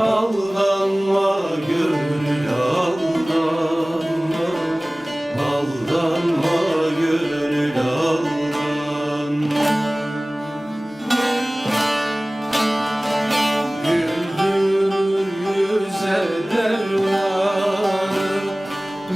Aldanma gönül aldanma. Aldanma gönül aldanma. Güldürür yüze dermanı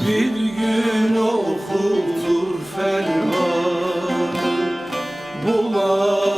Bir gün okutur fermanı. Bulamam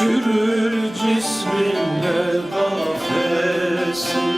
Çürür cisminle kafesin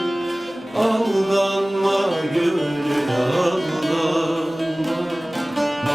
Aldanma gönül aldanma.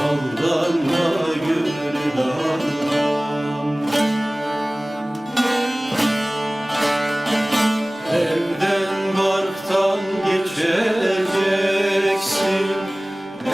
Aldanma gönül aldanma. Evden barktan geçeceksin.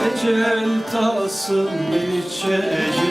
Ecel tasın içeceksin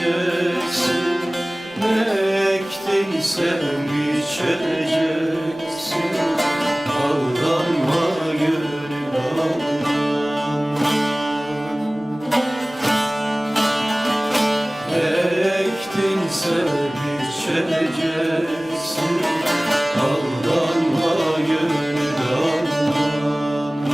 Ektinse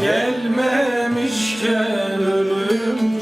Gelmemişken ölüm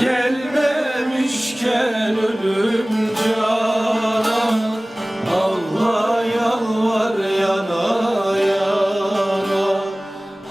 Gelmemişken ölüm Allah yalvar yana yana.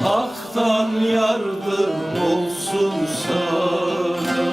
Hak'tan yardım olsun sana.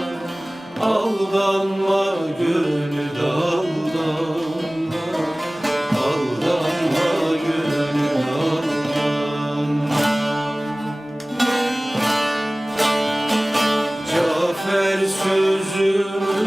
Aldanma gönül aldanma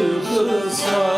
yıldız var